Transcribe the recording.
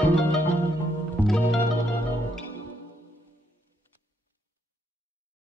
Música